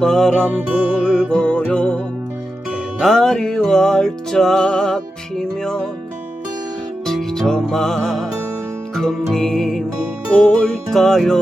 바람 불고요. 개나리 활짝 피면 저기 저만큼 님이 올까요?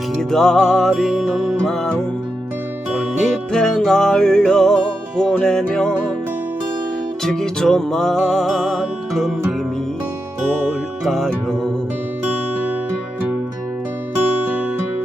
기다리는 마음 꽃잎에 날려 보내면 저기 저만큼 님이 올까요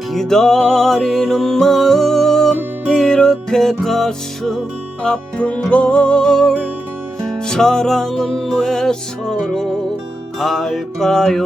기다리는 마음 이렇게 가슴 아픈 걸 사랑은 왜 서로 할까요?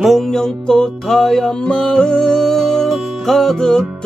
목련꽃 하얀 마음 가득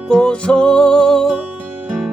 담고서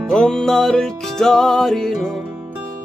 봄날을 기다리는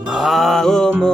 마음은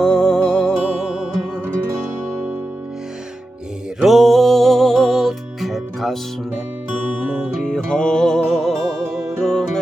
이렇게 가슴에 눈물이 흐르네.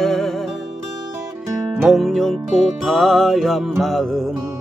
목련꽃 하얀 마음처럼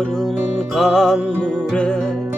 흐르는 강물에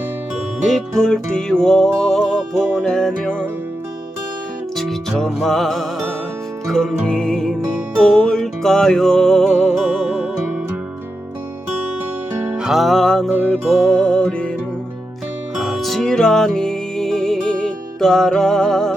꽃잎을 띄워 보내면 저기 저만큼 님이 올까요? 하늘거리는 아지랑이 따라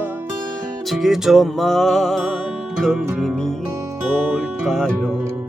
저기 저만큼 님이 올까요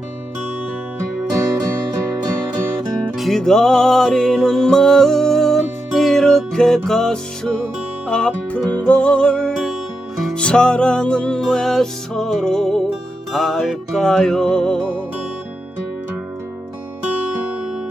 기다리는 마음 이렇게 가슴 아픈 걸 사랑은 왜 서로 할까요?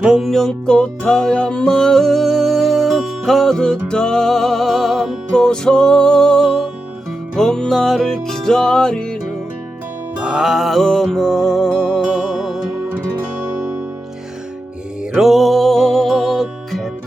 목련꽃 하얀 마음 가득 담고서 봄날을 기다리는 마음은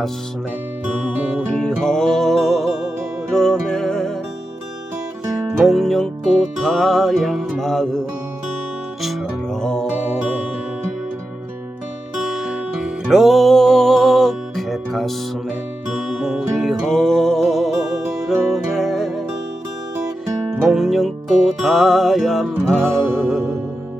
가슴에 눈물이 흐르네. 목련꽃 하얀 마음처럼 이렇게 가슴에 눈물이 흐르네. 목련꽃 하얀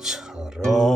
마음처럼